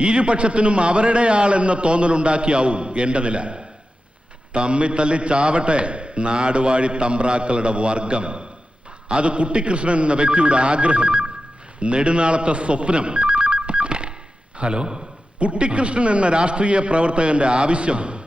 ഇരുപക്ഷത്തിനും അവരുടെ ആളെന്ന തോന്നലുണ്ടാക്കിയാവും എന്റെ നില. തമ്മിത്തല്ലി ചാവട്ടെ നാടുവാഴി തമ്പ്രാക്കളുടെ വർഗം. അത് കുട്ടിക്കൃഷ്ണൻ എന്ന വ്യക്തിയുടെ ആഗ്രഹം നെടുനാളത്തെ സ്വപ്നം. ഹലോ? കുട്ടിക്കൃഷ്ണൻ എന്ന രാഷ്ട്രീയ പ്രവർത്തകന്റെ ആവശ്യം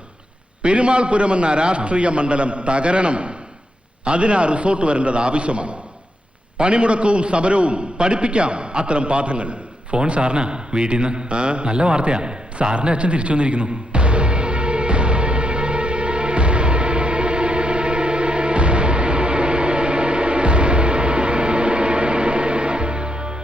പെരുമാൾപുരം എന്ന രാഷ്ട്രീയ മണ്ഡലം തകരണം. അതിനാ റിസോർട്ട് വരേണ്ടത് ആവശ്യമാണ്. പണിമുടക്കവും സമരവും പഠിപ്പിക്കാം അത്തരം പാഠങ്ങൾ. ഫോൺ സാറിനാ വീട്ടിൽ നിന്ന് നല്ല വാർത്തയാ. സാറിന്റെ അച്ഛൻ തിരിച്ചു വന്നിരിക്കുന്നു.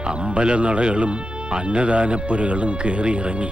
അമ്പലനടകളും അന്നദാനപ്പുരകളും കയറി ഇറങ്ങി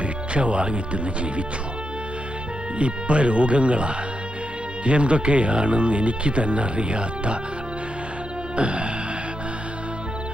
ഭിക്ഷ വാങ്ങിത്തിന്ന് ജീവിച്ചു. ഇപ്പൊ രോഗങ്ങളാ. എന്തൊക്കെയാണെന്ന് എനിക്ക് തന്നെ അറിയാത്ത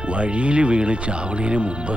വഴിയിൽ വീണ് ചാവണേന് മുമ്പ്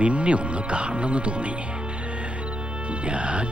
നിന്നെ ഒന്ന് കാണണമെന്ന് തോന്നി. ഞാൻ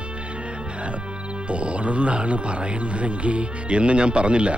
പോണെന്നാണ് പറയുന്നതെങ്കിൽ എന്ന് ഞാൻ പറഞ്ഞില്ല.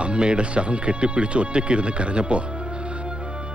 അമ്മയുടെ ശവം കെട്ടിപ്പിടിച്ച് ഒറ്റയ്ക്കിരുന്ന് കരഞ്ഞപ്പോ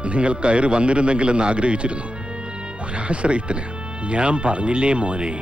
നിങ്ങൾ കയറി വന്നിരുന്നെങ്കിലെന്ന് ആഗ്രഹിച്ചിരുന്നു. ഒരാശ്രയത്തിന്. ഞാൻ പറഞ്ഞില്ലേ മോനെ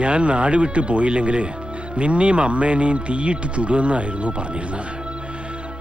ഞാൻ നാട് വിട്ടു പോയില്ലെങ്കിൽ നിന്നെയും അമ്മേനെയും തീയിട്ട് ചുടുമെന്നായിരുന്നു പറഞ്ഞിരുന്നത്.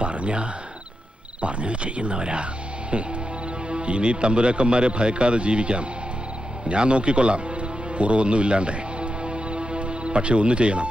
പറഞ്ഞ പറഞ്ഞത് ചെയ്യുന്നവരാ. ഇനി തമ്പുരാക്കന്മാരെ ഭയക്കാതെ ജീവിക്കാം. ഞാൻ നോക്കിക്കൊള്ളാം. കുറവൊന്നുമില്ലാണ്ടേ. പക്ഷെ ഒന്ന് ചെയ്യണം.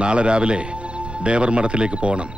നാളെ രാവിലെ ദേവർ മഠത്തിലേക്ക് പോകണം.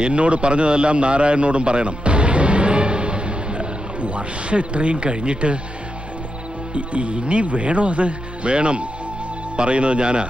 എന്നോട് പറഞ്ഞതെല്ലാം നാരായണനോടും പറയണം. വർഷം ഇത്രയും കഴിഞ്ഞിട്ട് ഇനി വേണോ അത്? വേണം. പറയുന്നത് ഞാനാ.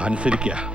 അനുസരിക്കുക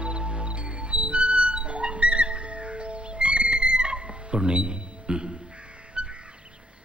ഉണ്ണി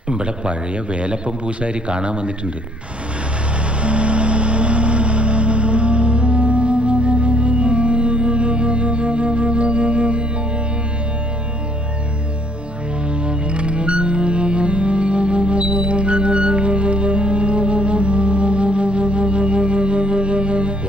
ഇവിടെ പഴയ വേലപ്പം പൂശാരി കാണാൻ വന്നിട്ടുണ്ട്.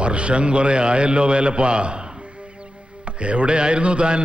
വർഷം കുറെ ആയല്ലോ വേലപ്പാ. എവിടെയായിരുന്നു താൻ?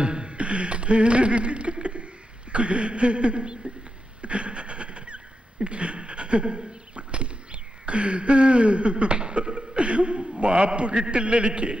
മാപ്പ് കിട്ടില്ല എനിക്ക്.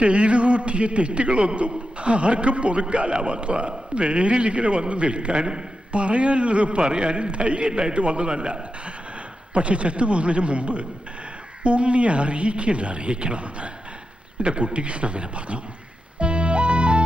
ചെയ്തു കൂട്ടിയ തെറ്റുകളൊന്നും ആർക്കും പൊറുക്കാനാവാത്ത നേരിൽ ഇങ്ങനെ വന്ന് നിൽക്കാനും പറയാനുള്ളത് പറയാനും ധൈര്യമുണ്ടായിട്ട് വന്നതല്ല. പക്ഷെ ചത്തുപോകുന്നതിന് മുമ്പ് ഉണ്ണിയെ അറിയിക്കേണ്ട അറിയിക്കണമെന്ന് എന്റെ കുട്ടികൃഷ്ണൻ അങ്ങനെ പറഞ്ഞു.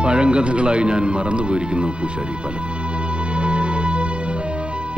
പഴങ്കഥകളായി ഞാൻ മറന്നുപോയിരിക്കുന്നു പൂശാരി പലതും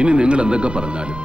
ഇനി നിങ്ങൾ എന്തൊക്കെ പറഞ്ഞാലും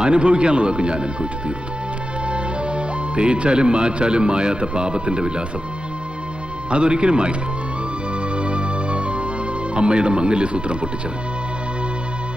അനുഭവിക്കാനുള്ളതൊക്കെ ഞാൻ അനുഭവിച്ചു തീർത്തു. തേച്ചാലും മാച്ചാലും മായാത്ത പാപത്തിന്റെ വിലാസം അതൊരിക്കലും മായില്ല. അമ്മയുടെ മംഗല്യസൂത്രം പൊട്ടിച്ചവൻ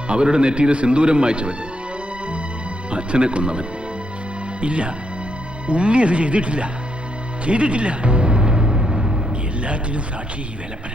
അവരുടെ നെറ്റിയിലെ സിന്ദൂരം മായ്ച്ചവൻ അച്ഛനെ കൊന്നവൻ. ഇല്ല ഉണ്ണി അത് ചെയ്തിട്ടില്ല. ചെയ്തിട്ടില്ല. എല്ലാറ്റിനും സാക്ഷി ഈ വേലപ്പന.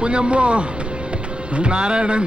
കുഞ്ഞമ്പോ നാരായണൻ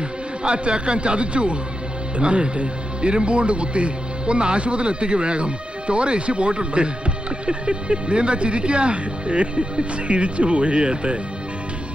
ആ ചെക്കൻ ചതിച്ചു. ഇരുമ്പ് കൊണ്ട് കുത്തി. ഒന്ന് ആശുപത്രിയിൽ എത്തിക്ക് വേഗം. ചോര ഇശി പോയിട്ടുണ്ട്. നീ എന്താ ചിരിക്കുക ചിരിച്ചു പോയി ഏട്ടെ.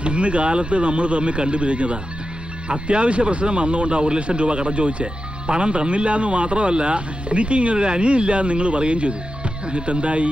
ഇന്ന് കാലത്ത് നമ്മൾ തമ്മിൽ കണ്ടുപിരിഞ്ഞതാ. അത്യാവശ്യ പ്രശ്നം വന്നുകൊണ്ട് ഒരു ലക്ഷം രൂപ കടം ചോദിച്ചേ. പണം തന്നില്ല എന്ന് മാത്രമല്ല എനിക്ക് ഇങ്ങനെ ഒരു അനിയില്ല എന്ന് നിങ്ങൾ പറയുകയും ചെയ്തു. എന്തായി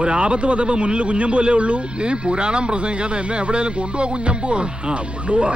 ഒരാപത്ത് പത്തപ്പോ മുന്നിൽ കുഞ്ഞമ്പല്ലേ ഉള്ളൂ? നീ പുരാണം പ്രസംഗിക്കാതെ എന്നെ എവിടെയെങ്കിലും കൊണ്ടുപോ കുഞ്ഞമ്പോ? ആ കൊണ്ടുപോവാ.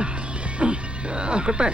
നോക്കട്ടെ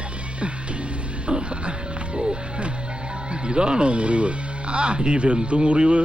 ഇതാണോ മുറിവ്? ഇതെന്ത് മുറിവ്?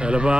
ചിലപ്പാ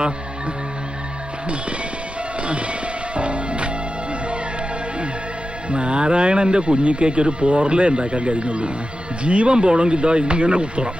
നാരായണന്റെ കുഞ്ഞിക്കേക്ക് ഒരു പോർലേ ഉണ്ടാക്കാൻ കഴിഞ്ഞുള്ളൂ. ജീവൻ പോണെങ്കിൽ ഇതാ ഇങ്ങനെ കുത്തണം.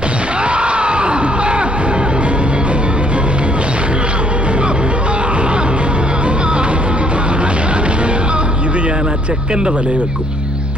ചെക്കന്റെ തലയിൽ വെക്കും.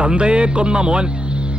തന്തയെ കൊന്ന മോൻ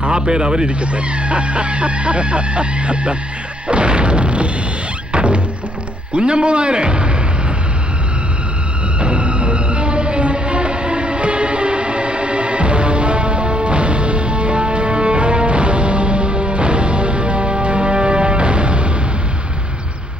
ആ പേര് അവരിരിക്കട്ടെ. കുഞ്ഞമ്പോ നായരെ.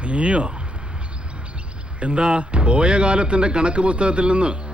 നീയോ? എന്താ? പോയ കാലത്തിന്റെ കണക്ക് പുസ്തകത്തിൽ നിന്ന്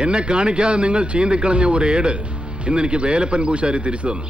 എന്നെ കാണിക്കാതെ നിങ്ങൾ ചീന്തിക്കളഞ്ഞ ഒരു ഏട് ഇന്ന് എനിക്ക് വേലപ്പൻ പൂശാരി തിരിച്ചു തന്നു.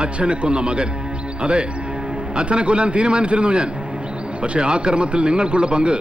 അച്ഛനെ കൊന്ന മകൻ. അതെ അച്ഛനെ കൊല്ലാൻ തീരുമാനിച്ചിരുന്നു ഞാൻ. പക്ഷെ ആ കർമ്മത്തിൽ നിങ്ങൾക്കുള്ള പങ്ക്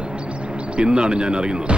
ഇന്നാണ് ഞാൻ അറിയുന്നത്.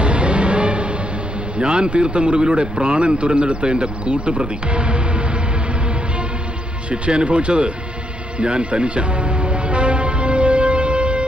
ഞാൻ തീർത്ത മുറിവിലൂടെ പ്രാണൻ തുരന്നെടുത്ത എന്റെ കൂട്ടുപ്രതി. ശിക്ഷ അനുഭവിച്ചത് ഞാൻ തനിച്ചാണ്.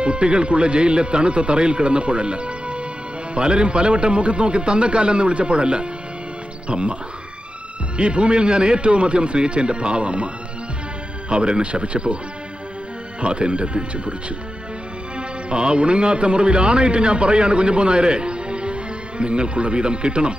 കുട്ടികൾക്കുള്ള ജയിലിലെ തണുത്ത തറയിൽ കിടന്നപ്പോഴല്ല. പലരും പലവട്ടം മുഖത്ത് നോക്കി തന്തക്കാലെന്ന് വിളിച്ചപ്പോഴല്ല. അമ്മ ഈ ഭൂമിയിൽ ഞാൻ ഏറ്റവും അധികം സ്നേഹിച്ച എന്റെ പാവ അമ്മ. അവരെന്നെ ശപിച്ചപ്പോ അതെന്റെ നെഞ്ചു പൊറിച്ചു ആ ഉണങ്ങാത്ത മുറിവിൽ ആണയിട്ട് ഞാൻ പറയാണ് കുഞ്ഞപ്പോ നായരെ. നിങ്ങൾക്കുള്ള വീതം കിട്ടണം.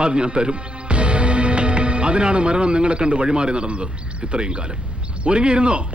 അത് ഞാൻ തരും. അതിനാണ് മരണം നിങ്ങളെ കണ്ട് വഴിമാറി നടന്നത് ഇത്രയും കാലം. ഒരുങ്ങിയിരുന്നോ?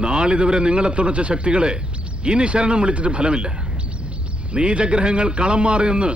നാളിതുവരെ നിങ്ങളെ തുണച്ച ശക്തികളെ ഇനി ശരണം വിളിച്ചിട്ട് ഫലമില്ല. നീചഗ്രഹങ്ങൾ കളം മാറി നിന്ന്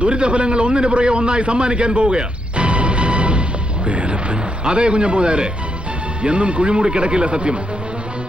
ദുരിതഫലങ്ങൾ ഒന്നിനു പുറകെ ഒന്നായി സമ്മാനിക്കാൻ പോവുകയാണ്. അതേ കുഞ്ഞപ്പൂതാരെ എന്നും കുഴിമൂടി കിടക്കില്ല സത്യം.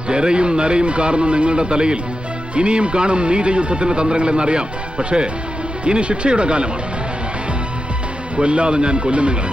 ജരയും നരയും കാർന്ന നിങ്ങളുടെ തലയിൽ ഇനിയും കാണും നീചയുദ്ധത്തിന്റെ തന്ത്രങ്ങൾ എന്നറിയാം പക്ഷേ ഇനി ശിക്ഷയുടെ കാലമാണ്. കൊല്ലാതെ ഞാൻ കൊല്ലും നിങ്ങളെ.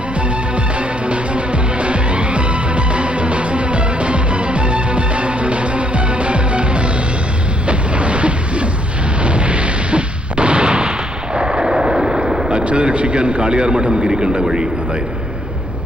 അച്ഛനെ രക്ഷിക്കാൻ കാളിയാർ മഠം കിരിക്കേണ്ട വഴി അതായിരുന്നു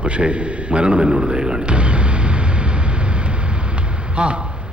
പക്ഷേ മരണം എന്നോട് ദയ കാണിച്ചു. ആ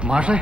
മാഷേ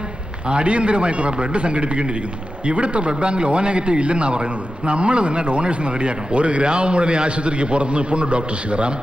അടിയന്തരമായി കുറെ ബ്ലഡ് സംഘടിപ്പിക്കേണ്ടിയിരിക്കുന്നു. ഇവിടുത്തെ ബ്ലഡ് ബാങ്കിൽ ഓ നെഗറ്റീവ് ഇല്ലെന്നാ പറയുന്നത്. നമ്മൾ തന്നെ ഡോണേഴ്സിന് റെഡിയാക്കണം. ഒരു ഗ്രാമം മുഴുവൻ ഈ ആശുപത്രിക്ക് പുറത്ത് നിൽപ്പുണ്ട് ഡോക്ടർ ശിവറാം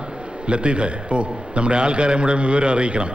ലത്തീഫെ ഓ. നമ്മുടെ ആൾക്കാരെ മുഴുവൻ വിവരം അറിയിക്കണം.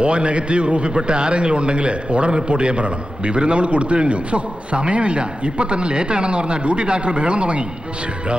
ഓ നെഗറ്റീവ് ഗ്രൂപ്പിൽപ്പെട്ട ആരെങ്കിലും ഉണ്ടെങ്കിൽ ഉടൻ റിപ്പോർട്ട് ചെയ്യാൻ പറയണം. വിവരം നമ്മൾ കൊടുത്തു കഴിഞ്ഞു. സോ സമയമില്ല. ഇപ്പൊ തന്നെ ലേറ്റ് ആണെന്ന് പറഞ്ഞാൽ ഡ്യൂട്ടി ഡോക്ടർ ബഹളം തുടങ്ങി. ചേടാ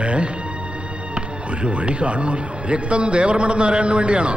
ഏ? ഒരു വഴി കാണുമല്ലോ രക്തം ദേവർമഠം നാരായണന് വേണ്ടിയാണോ?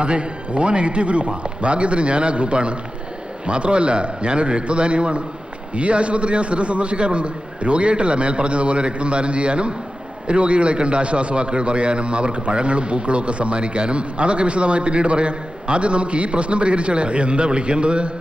അതെ ഓ നെഗറ്റീവ് ഗ്രൂപ്പാ. ഭാഗ്യത്തിന് ഞാൻ ആ ഗ്രൂപ്പാണ്. മാത്രമല്ല ഞാനൊരു രക്തദാനിയുമാണ്. ഈ ആശുപത്രി ഞാൻ സ്ഥിരം സന്ദർശിക്കാറുണ്ട്. രോഗിയായിട്ടല്ല മേൽ പറഞ്ഞതുപോലെ രക്തം ദാനം ചെയ്യാനും രോഗികളെ കണ്ട് ആശ്വാസവാക്കുകൾ പറയാനും അവർക്ക് പഴങ്ങളും പൂക്കളും ഒക്കെ സമ്മാനിക്കാനും അതൊക്കെ വിശദമായി പിന്നീട് പറയാം. ആദ്യം നമുക്ക് ഈ പ്രശ്നം പരിഹരിച്ചു എന്താ വിളിക്കേണ്ടത്?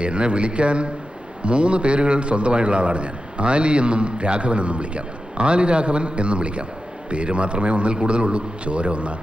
എന്നെ വിളിക്കാൻ മൂന്ന് പേരുകൾ സ്വന്തമായുള്ള ആളാണ് ഞാൻ. ആലി എന്നും രാഘവൻ എന്നും വിളിക്കാം. ആലി രാഘവൻ എന്നും വിളിക്കാം. പേര് മാത്രമേ ഒന്നിൽ കൂടുതലുള്ളൂ. ചോര ഒന്നാ.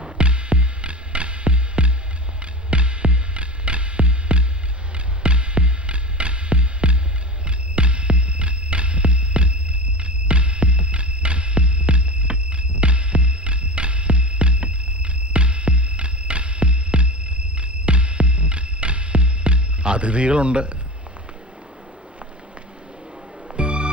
അതിഥികളുണ്ട്.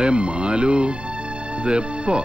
നാളെ മാലു ഇതെപ്പോ?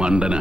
മണ്ടന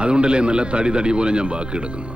അതുകൊണ്ടല്ലേ നല്ല തടി തടി പോലെ ഞാൻ ബാക്കി എടുക്കുന്നു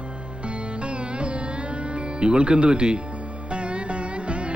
ഇവൾക്ക് എന്ത് പറ്റി?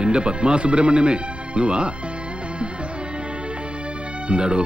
എന്റെ പത്മാ സുബ്രഹ്മണ്യമേ ഇന്ന് വാ. എന്താടോ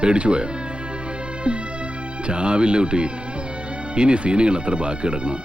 പേടിച്ചു പോയോ? ചാവില്ല കുട്ടി ഇനി സീനുകൾ അത്ര ബാക്കി കിടക്കണം?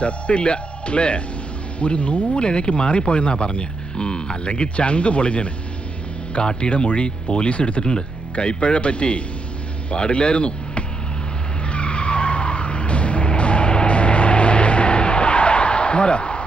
ചത്തില്ല അല്ലേ? ഒരു നൂലിഴയ്ക്ക് മാറിപ്പോയെന്നാ പറഞ്ഞ. അല്ലെങ്കിൽ ചങ്ക് പൊളിഞ്ഞന്. കാട്ടിയുടെ മൊഴി പോലീസ് എടുത്തിട്ടുണ്ട്. കൈപ്പഴ പറ്റി പാടില്ലായിരുന്നു.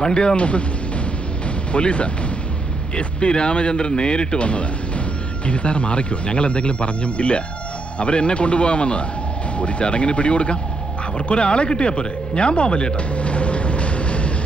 വണ്ടി നോക്ക്? പോലീസാ. എസ് പി രാമചന്ദ്രൻ നേരിട്ട് വന്നതാ. ഇരുത്താറ് മാറിക്കോ. ഞങ്ങൾ എന്തെങ്കിലും പറഞ്ഞു ഇല്ല അവരെന്നെ കൊണ്ടുപോകാൻ വന്നതാ. ഒരു ചടങ്ങിന് പിടികൊടുക്കാം. അവർക്കൊരാളെ കിട്ടിയാ പോരെ. ഞാൻ പോവാൻ വലിയേട്ടാ.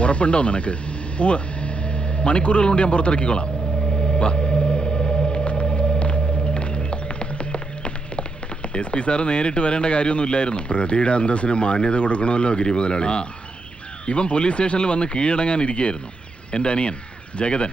ഉറപ്പുണ്ടോ നിനക്ക്? മണിക്കൂറുകൾ കൊണ്ട് ഞാൻ പുറത്തിറക്കിക്കോളാം. വാ. എസ് പി സാറ് നേരിട്ട് വരേണ്ട കാര്യമൊന്നും ഇല്ലായിരുന്നു. പ്രതിയുടെ അന്തസ്സിന് മാന്യത കൊടുക്കണമല്ലോ ഗിരി മുതലാളി. ആ. ഇവൻ പോലീസ് സ്റ്റേഷനിൽ വന്ന് കീഴടങ്ങാൻ ഇരിക്കുകയായിരുന്നു എന്റെ അനിയൻ ജഗതൻ.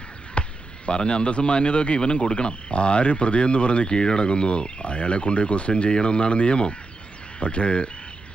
പറഞ്ഞ അന്തസ്സും മാന്യതയൊക്കെ ഇവനും കൊടുക്കണം. ആര് പ്രതിയെന്ന് പറഞ്ഞ് കീഴടങ്ങുന്നുവോ അയാളെ കൊണ്ട് ക്വസ്റ്റ്യൻ ചെയ്യണമെന്നാണ് നിയമം. പക്ഷേ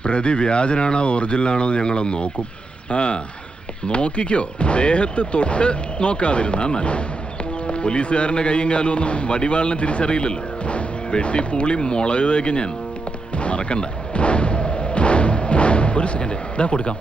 പ്രതി വ്യാജനാണോ ഒറിജിനലാണോ എന്ന് ഞങ്ങളൊന്ന് നോക്കും. ആ നോക്കിക്കോ. ദേഹത്ത് തൊട്ട് നോക്കാതിരുന്നാ നല്ല പോലീസുകാരന്റെ കൈയും കാലും ഒന്നും വടിവാളിനെ തിരിച്ചറിയില്ലല്ലോ. വെട്ടി പൂളി മുളക് തേക്ക് ഞാൻ മറക്കണ്ട. ഒരു സെക്കൻഡ് ഇതാ കൊടുക്കാം.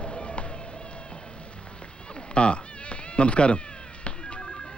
ആ നമസ്കാരം.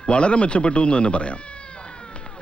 വളരെ മെച്ചപ്പെട്ടു എന്ന് തന്നെ പറയാം.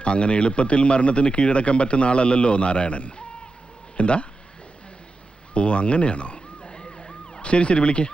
അങ്ങനെ എളുപ്പത്തിൽ മരണത്തിന് കീഴടക്കാൻ പറ്റുന്ന ആളല്ലല്ലോ നാരായണൻ. എന്താ? ഓ അങ്ങനെയാണോ? ശരി ശരി വിളിക്കേ.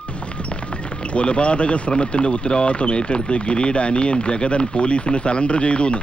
കൊലപാതക ശ്രമത്തിന്റെ ഉത്തരവാദിത്വം ഏറ്റെടുത്ത് ഗിരിയുടെ അനിയൻ ജഗതൻ പോലീസിന് സലണ്ടർ ചെയ്തു എന്ന്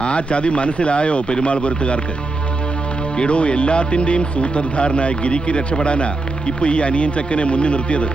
ആ ചതി മനസ്സിലായോ പെരുമാൾപുരത്തുകാർക്ക് എടോ എല്ലാത്തിന്റെയും സൂത്രധാരനായ ഗിരിക്ക് രക്ഷപ്പെടാനാ ഇപ്പൊ ഈ അനിയൻ ചക്കനെ മുന്നിൽ നിർത്തിയത്.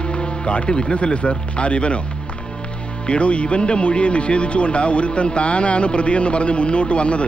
കാട്ടി വിറ്റ്നസ് അല്ലേ സാർ ആരിവനോ എടോ ഇവന്റെ മൊഴിയെ നിഷേധിച്ചുകൊണ്ടാ ഒരുത്തൻ താനാണ് പ്രതിയെന്ന് പറഞ്ഞ് മുന്നോട്ട് വന്നത്.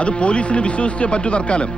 അത് പോലീസിന് വിശ്വസിച്ചേ പറ്റൂ തർക്കാലം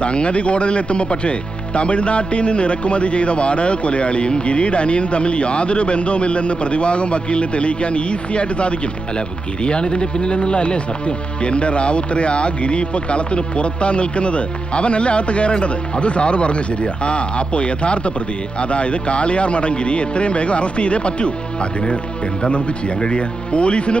സംഗതി കോടതിയിൽ എത്തുമ്പോ പക്ഷേ തമിഴ്നാട്ടിൽ നിന്ന് ഇറക്കുമതി ചെയ്ത വാടക കൊലയാളിയും ഗിരിയുടെ അനിയനും തമ്മിൽ യാതൊരു ബന്ധവുമില്ലെന്ന് പ്രതിഭാഗം വക്കീലിന് തെളിയിക്കാൻ ഈസി ആയിട്ട് സാധിക്കും. അല്ല ഗിരിയാണ് ഇതിന്റെ പിന്നിലെന്നുള്ള അല്ലേ സത്യം? എന്റെ റാവുത്തരെ ആ ഗിരി ഇപ്പൊ കളത്തിന് പുറത്താ നിൽക്കുന്നത്. അവനല്ലേ അകത്ത് കയറേണ്ടത്? അത് സാറ് പറഞ്ഞ ശരിയാ. ആ അപ്പോ യഥാർത്ഥ പ്രതിയെ അതായത് കാളിയാർ മടങ്കിരി ഗിരി എത്രയും വേഗം അറസ്റ്റ് ചെയ്തേ പറ്റൂ. അതിന് എന്താ നമുക്ക് ചെയ്യാൻ കഴിയാ പോലീസിന്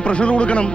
പ്രഷർ കൊടുക്കണം.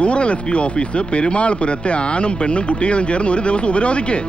റൂറൽ എസ് പി ഓഫീസ് പെരുമാൾപുരത്തെ ആണും പെണ്ണും കുട്ടികളും ചേർന്ന് ഒരു ദിവസം ഉപരോധിക്കേ.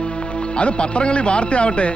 അത് പത്രങ്ങളിൽ വാർത്തയാവട്ടെ.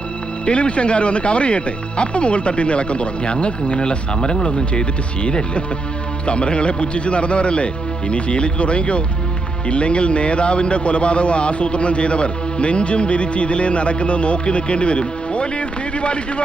ടെലിവിഷൻകാർ വന്ന് കവർ ചെയ്യട്ടെ? അപ്പൊ മുകൾ തട്ടി നിന്ന് ഇളക്കം തുടങ്ങും. ഞങ്ങൾക്ക് ഇങ്ങനെയുള്ള സമരങ്ങളൊന്നും ചെയ്തിട്ട് ശീലല്ലേ? സമരങ്ങളെ പുച്ഛിച്ച് നടന്നവരല്ലേ? ഇനി ശീലിച്ചു തുടങ്ങിക്കോ. ഇല്ലെങ്കിൽ നേതാവിന്റെ കൊലപാതകം ആസൂത്രണം ചെയ്തവർ നെഞ്ചും വിരിച്ച് ഇതിലെ നടക്കുന്നത് നോക്കി നിൽക്കേണ്ടി വരും പോലീസ് നീതി പാലിക്കുക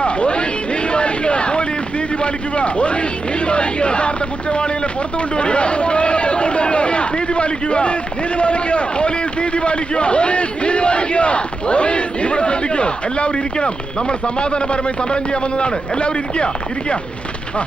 പോലീസ് നീതി പാലിക്കുക യഥാർത്ഥ കുറ്റവാളികളെ പുറത്തു കൊണ്ടുവരിക പോലീസ് നീതി പാലിക്കുക പോലീസ് നീതി പാലിക്കുക ഇവിടെ ശ്രദ്ധിക്കൂ എല്ലാവരും ഇരിക്കണം നമ്മൾ സമാധാനപരമായി സമരം ചെയ്യാമെന്നതാണ് എല്ലാവരും ഇരിക്കുക ഇരിക്കുക ആ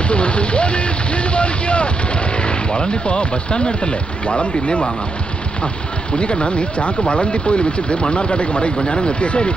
നിർത്ത് നിർത്ത്. വളണ്ടിപ്പോ ബസ് സ്റ്റാൻഡ് അടുത്തല്ലേ? വളം പിന്നെയും വാങ്ങാം. ആ കുഞ്ഞിക്കണ്ണ നീ ചാക്ക് വളണ്ടിപ്പോയിൽ വെച്ചിട്ട് മണ്ണാർക്കാട്ടേക്ക് മടങ്ങിക്കോ. ഞാനും എത്തിയ ശരി.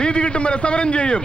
നീതി കിട്ടും വരെ സമരം ചെയ്യും.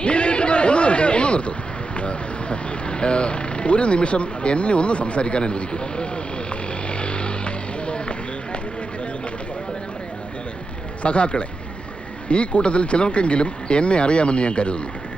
ഒന്ന് നിർത്തൂ ഒന്ന് നിർത്തൂ. ഏ, ഒരു നിമിഷം എന്നെ ഒന്ന് സംസാരിക്കാൻ അനുവദിക്കൂ. സഖാക്കളെ ഈ കൂട്ടത്തിൽ ചിലർക്കെങ്കിലും എന്നെ അറിയാമെന്ന് ഞാൻ കരുതുന്നു.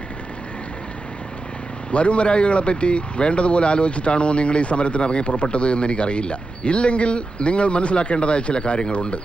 വരും വരായികളെ പറ്റി വേണ്ടതുപോലെ ആലോചിച്ചിട്ടാണോ നിങ്ങൾ ഈ സമരത്തിന് ഇറങ്ങി പുറപ്പെട്ടത് എന്ന് എനിക്കറിയില്ല ഇല്ലെങ്കിൽ നിങ്ങൾ മനസ്സിലാക്കേണ്ടതായ ചില കാര്യങ്ങളുണ്ട്.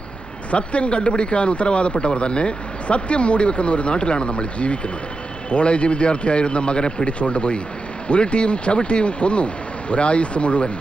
സത്യം കണ്ടുപിടിക്കാൻ ഉത്തരവാദപ്പെട്ടവർ തന്നെ സത്യം മൂടിവെക്കുന്ന ഒരു നാട്ടിലാണ് നമ്മൾ ജീവിക്കുന്നത്. കോളേജ് വിദ്യാർത്ഥിയായിരുന്ന മകനെ പിടിച്ചുകൊണ്ട് പോയി. ഉരുട്ടിയും ചവിട്ടിയും കൊന്നു. ഒരായുസ് മുഴുവൻ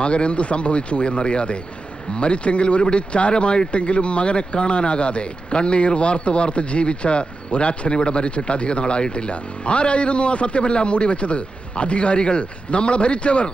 മകൻ എന്ത് സംഭവിച്ചു എന്നറിയാതെ മരിച്ചെങ്കിൽ ഒരുപിടി ചാരമായിട്ടെങ്കിലും മകനെ കാണാനാകാതെ കണ്ണീർ വാർത്ത് വാർത്ത് ജീവിച്ച ഒരച്ഛൻ ഇവിടെ മരിച്ചിട്ട് അധിക നാളായിട്ടില്ല. ആരായിരുന്നു ആ സത്യമെല്ലാം മൂടി വെച്ചത്? അധികാരികൾ നമ്മളെ ഭരിച്ചവർ.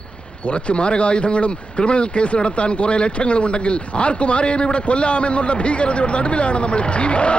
കുറച്ച് മാരകായുധങ്ങളും ക്രിമിനൽ കേസ് നടത്താൻ കുറെ ലക്ഷ്യങ്ങളും ഉണ്ടെങ്കിൽ ആർക്കും ആരെയും ഇവിടെ കൊല്ലാമെന്നുള്ള ഭീകരതയുടെ നടുവിലാണ് നമ്മൾ ജീവിക്കുന്നത്.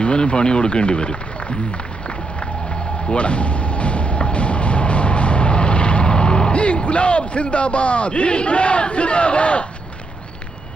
ഇവന് പണി കൊടുക്കേണ്ടി വരും. ഇൻക്ലാബ് സിന്ദാബാദ്.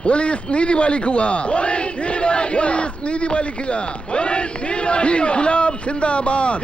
പോലീസ് നീതി പാലിക്കുക. പോലീസ് നീതി പാലിക്കുക. ഗുലാം സിന്ദാബാദ്.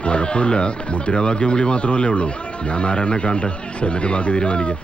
കുഴപ്പമില്ല. മുദ്രാവാക്യം വിളി മാത്രമല്ലേ ഉള്ളൂ. ഞാൻ നാരായണനെ കാണട്ടെ. എന്നിട്ട് ബാക്കി തീരുമാനിക്കാം.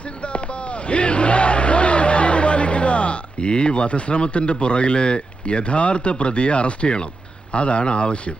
ഈ വധശ്രമത്തിന്റെ പുറകിലെ യഥാർത്ഥ പ്രതിയെ അറസ്റ്റ് ചെയ്യണം. അതാണ് ആവശ്യം.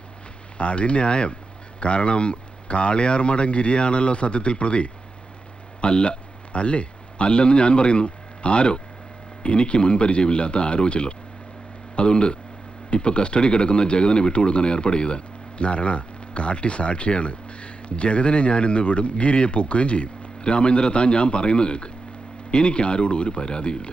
അത് ന്യായം കാരണം കാളിയാർ മടം ഗിരിയാണല്ലോ സത്യത്തിൽ പ്രതി. അല്ല. അല്ലേ? അല്ലെന്ന് ഞാൻ പറയുന്നു. ആരോ? എനിക്ക് മുൻപരിചയമില്ലാത്ത ആരോ ചിലർ. അതുകൊണ്ട് ഇപ്പൊ കസ്റ്റഡി കിടക്കുന്ന ജഗതിനെ വിട്ടുകൊടുക്കാൻ ഏർപ്പാട് ചെയ്താൽ നാരണ കാട്ടി സാക്ഷിയാണ്. ജഗതിനെ ഞാൻ ഇന്ന് വിടും ഗിരിയെ പൊക്കുകയും ചെയ്യും. രാമേന്ദ്ര താൻ ഞാൻ പറയുന്നത് കേൾക്ക് എനിക്ക് ആരോടും ഒരു പരാതിയില്ല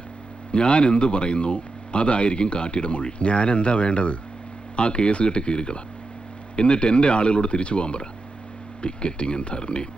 ഞാൻ എന്ത് പറയുന്നു അതായിരിക്കും കാട്ടിയുടെ മൊഴി. ഞാൻ എന്താ വേണ്ടത്? ആ കേസ് കെട്ടി കീറുകള എന്നിട്ട് എന്റെ ആളുകളോട് തിരിച്ചു പോകാൻ പറ. പിക്കറ്റിങ്ങും ധർണയും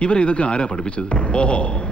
ഇവർ ഇതൊക്കെ ആരാ പഠിപ്പിച്ചത്? ഓഹോ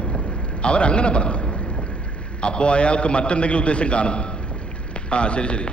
അവരങ്ങനെ പറഞ്ഞു. അപ്പോ അയാൾക്ക് മറ്റെന്തെങ്കിലും ഉദ്ദേശം കാണും. ആ ശരി ശരി.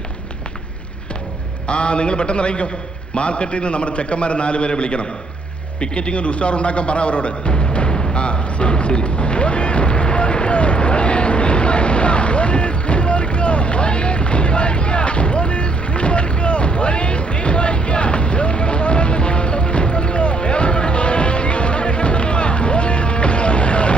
ആ നിങ്ങൾ പെട്ടെന്ന് ഇറങ്ങിക്കോ. മാർക്കറ്റിൽ നിന്ന് നമ്മുടെ ചെക്കന്മാരെ നാലുപേരെ വിളിക്കണം. പിക്കറ്റിംഗ് ഒരു ഉഷാർ ഉണ്ടാക്കാൻ പറ അവരോട്. ആ ശരി ശരി.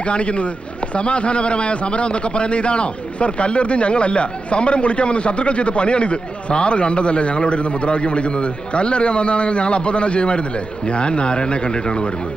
ഈ കാണിക്കുന്നത്? സമാധാനപരമായ സമരം എന്നൊക്കെ പറയുന്നത് ഇതാണോ? സർ കല്ലെറിഞ്ഞ് ഞങ്ങളല്ല. സമരം പൊളിക്കാമെന്ന് ശത്രുക്കൾ ചെയ്ത പണിയാണിത്. സാറ് കണ്ടതല്ലേ ഞങ്ങൾ ഇവിടെ ഇരുന്ന് മുദ്രാവാക്യം വിളിക്കുന്നത്? കല്ലെറിയാൻ വന്നാണെങ്കിൽ ഞങ്ങൾ അപ്പൊ തന്നെ ചെയ്യുമായിരുന്നില്ലേ? ഞാൻ നാരായണനെ കണ്ടിട്ടാണ് വരുന്നത്.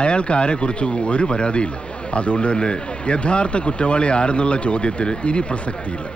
അയാൾക്ക് ആരെക്കുറിച്ചും ഒരു പരാതിയില്ല. അതുകൊണ്ട് തന്നെ യഥാർത്ഥ കുറ്റവാളി ആരെന്നുള്ള ചോദ്യത്തിന് ഇനി പ്രസക്തിയില്ല.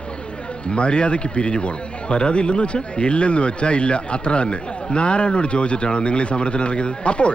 മര്യാദയ്ക്ക് പിരിഞ്ഞു പോകണം പരാതി ഇല്ലെന്ന് വെച്ചാ? ഇല്ലെന്ന് വെച്ചാ ഇല്ല. അത്ര തന്നെ. നാരായണനോട് ചോദിച്ചിട്ടാണ് നിങ്ങൾ ഈ സമരത്തിന് ഇറങ്ങിയത്? അപ്പോൾ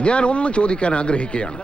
ഞാൻ ഒന്ന് ചോദിക്കാൻ ആഗ്രഹിക്കുകയാണ്.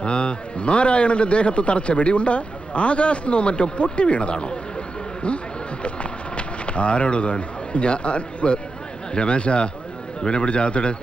നാരായണന്റെ ദേഹത്ത് തറച്ച വെടിയുണ്ട ആകാശത്തോ മറ്റോ പൊട്ടി വീണതാണോ? ആരോടോ താൻ? ഞാൻ രമേശ ഇവനെ പിടിച്ച് അകത്തിട്.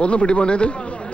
ഒന്ന് പിടിപോനേത്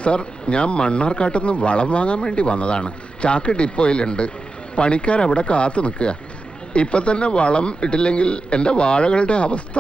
സാർ ഞാൻ മണ്ണാർക്കാട്ടുനിന്ന് വളം വാങ്ങാൻ വേണ്ടി വന്നതാണ്. ചാക്ക് ഡിപ്പോയിലുണ്ട്. പണിക്കാരവിടെ കാത്തു നിൽക്കുക. ഇപ്പൊ തന്നെ വളം ഇട്ടില്ലെങ്കിൽ എന്റെ വാഴകളുടെ അവസ്ഥ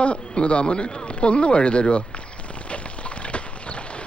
താമോന് ഒന്ന് വഴി തരുമോ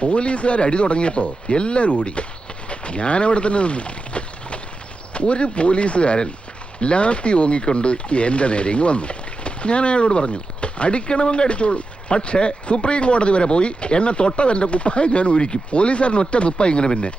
പോലീസുകാർ അടി തുടങ്ങിയപ്പോ എല്ലാരും ഓടി. ഞാൻ അവിടെ തന്നെ നിന്നു. ഒരു പോലീസുകാരൻ ലാത്തി ഓങ്ങിക്കൊണ്ട് എന്റെ നേരെ വന്നു. ഞാൻ അയാളോട് പറഞ്ഞു അടിക്കണമെങ്കിൽ അടിച്ചോളൂ. പക്ഷേ സുപ്രീം കോടതി വരെ പോയി എന്നെ തൊട്ടതെന്റെ കുപ്പായം ഞാൻ ഊരിക്കും. പോലീസുകാരൻ ഒറ്റ നിപ്പ ഇങ്ങനെ പിന്നെ.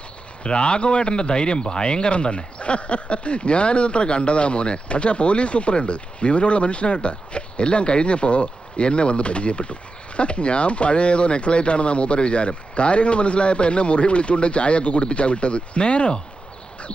രാഘവേട്ടന്റെ ധൈര്യം ഭയങ്കരം തന്നെ. ഞാനിതത്ര കണ്ടതാ മോനെ. പക്ഷെ ആ പോലീസ് സൂപ്രണ്ട് വിവരമുള്ള മനുഷ്യനായിട്ടാ. എല്ലാം കഴിഞ്ഞപ്പോ എന്നെ വന്ന് പരിചയപ്പെട്ടു. ഞാൻ പഴയ ഏതോ നെക്ലൈറ്റ് ആണെന്നാ മൂപ്പര വിചാരം. കാര്യങ്ങൾ മനസ്സിലായപ്പോ എന്നെ മുറി വിളിച്ചുകൊണ്ട് ചായ ഒക്കെ കുടിപ്പിച്ചാ വിട്ടത്. നേരോ?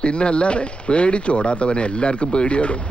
പിന്നെ അല്ലാതെ പേടിച്ചോടാത്തവനെ എല്ലാവർക്കും പേടിയാടും.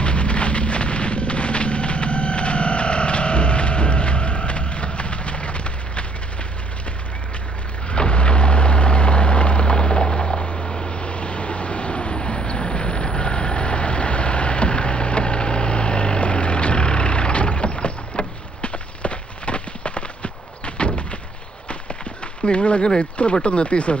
നിങ്ങളെങ്ങനെ എത്ര പെട്ടെന്ന് എത്തി സാർ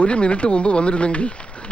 ഒരു മിനിറ്റ് മുമ്പ് വന്നിരുന്നെങ്കിൽ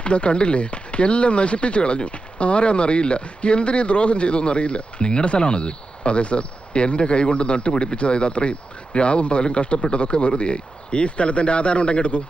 ഇതാ കണ്ടില്ലേ? എല്ലാം നശിപ്പിച്ചു കളഞ്ഞു. ആരാന്നറിയില്ല. എന്തിനീ ദ്രോഹം ചെയ്തു എന്നറിയില്ല നിങ്ങളുടെ സ്ഥലമാണിത്? അതെ സാർ എന്റെ കൈ കൊണ്ട് നട്ടുപിടിപ്പിച്ചതായത് അത്രയും. രാവും പകലും കഷ്ടപ്പെട്ടതൊക്കെ വെറുതെയായി. ഈ സ്ഥലത്തിന്റെ ആധാരം ഉണ്ടെങ്കിൽ എടുക്കൂ.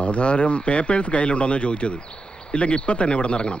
ആധാരം? പേപ്പേഴ്സ് കയ്യിലുണ്ടോന്ന് ചോദിച്ചത്. ഇല്ലെങ്കിൽ ഇപ്പൊ തന്നെ ഇവിടെ നിറങ്ങണം ഇറങ്ങണം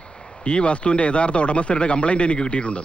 ഈ വസ്തുവിന്റെ യഥാർത്ഥ ഉടമസ്ഥരുടെ കംപ്ലൈന്റ് എനിക്ക് കിട്ടിയിട്ടുണ്ട്.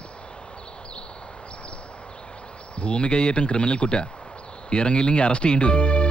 ഭൂമി കൈയേറ്റം ക്രിമിനൽ കുറ്റ. ഇറങ്ങിയില്ലെങ്കിൽ അറസ്റ്റ് ചെയ്യേണ്ടി വരും.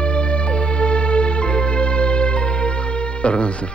ഇറങ്ങാം സാർ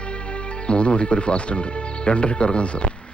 മൂന്ന് മണിക്കൊരു ഫാസ്റ്റ് ഉണ്ട്. രണ്ടരക്ക് ഇറങ്ങാം സാർ